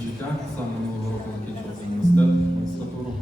відчуття. Сам минулого року закінчився університет, магістратуру.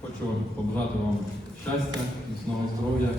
Хочу побажати вам щастя, міцного здоров'я,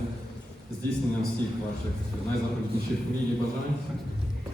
здійснення всіх ваших найзаповітніших мрій і бажань,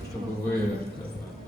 щоб ви е,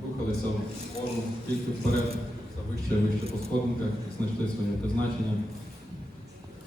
рухалися в форму тільки вперед, за вище і вище по сходинках, знайшли своє призначення.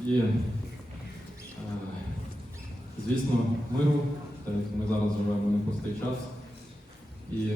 І, е, звісно, миру, так як ми зараз живемо непростий час. І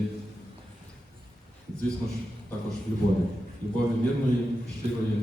звісно ж, також любові. Любові вірної, щирої,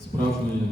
справжньої.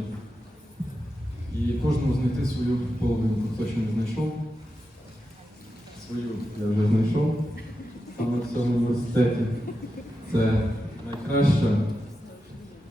І кожному знайти свою половинку, хто ще не знайшов. Свою я вже знайшов саме в цьому університеті. Це найкраща,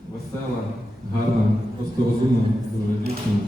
весела, гарна, просто розумна, дуже дівчина.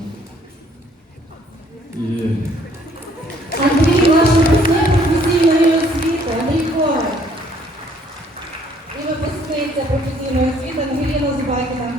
Випускниця професійної освіти Ангеліна Зубакіна.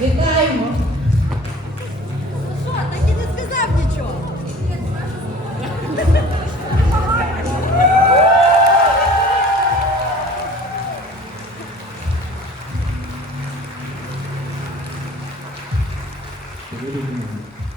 Вітаємо! Що, так і не сказав нічого. що ви любите.